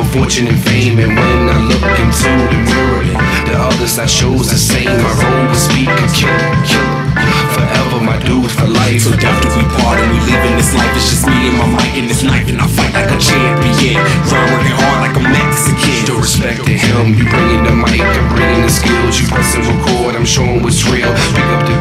fortune and fame. And when I look into the mirror, the other side shows the same. My role was speak a killer, killer. Forever my dude for life. So death we part and we living this life. It's just me and my mic and this knife, and I fight like a champion. Grind working hard like a Mexican. Still respecting him. You bringing the mic, I'm bringing the skills. You pressing record, I'm showing what's real. Pick up the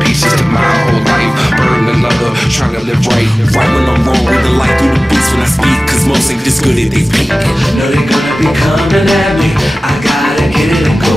they peak. Know they gonna be coming at me. I gotta get it and go.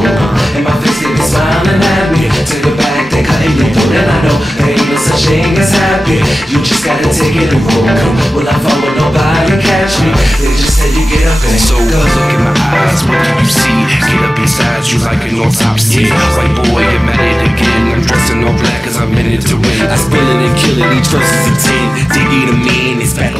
And my face they be smiling at me. Take it back, they cutting your throat, and I know there ain't no such thing as happy. You just gotta take it and roll. Will I fall when nobody catch me? They just said you get up and So go. look in my eyes, what do you see? Get up inside you like an autopsy. White boy, I'm at it again. I'm dressing all black cause I'm in it to win. I spill it and kill it, each verse is a 10. Dig it a man, it's back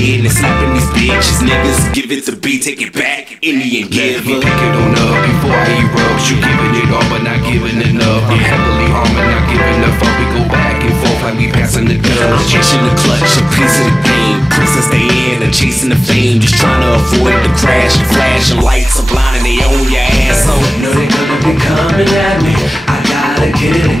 bed and slapping these bitches. Niggas, give it to B, take it back. Indian giver. pick it on up before I erupt. You giving it all, but not giving enough. I'm heavily harming, not giving. Up. We go back and forth like we passing the guns. Chasing the clutch, a piece of the game. Princess they in and chasing the fame. Just trying to avoid the crash and flashing lights are blinding they own your ass. So Know they gonna be coming at me. I gotta get it and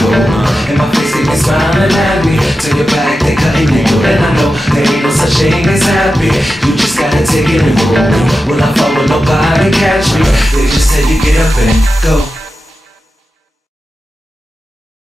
go. And my face they be smiling at me. Take it back, you just gotta take it and roll. When I fall, nobody catch me. They just say you get up and go.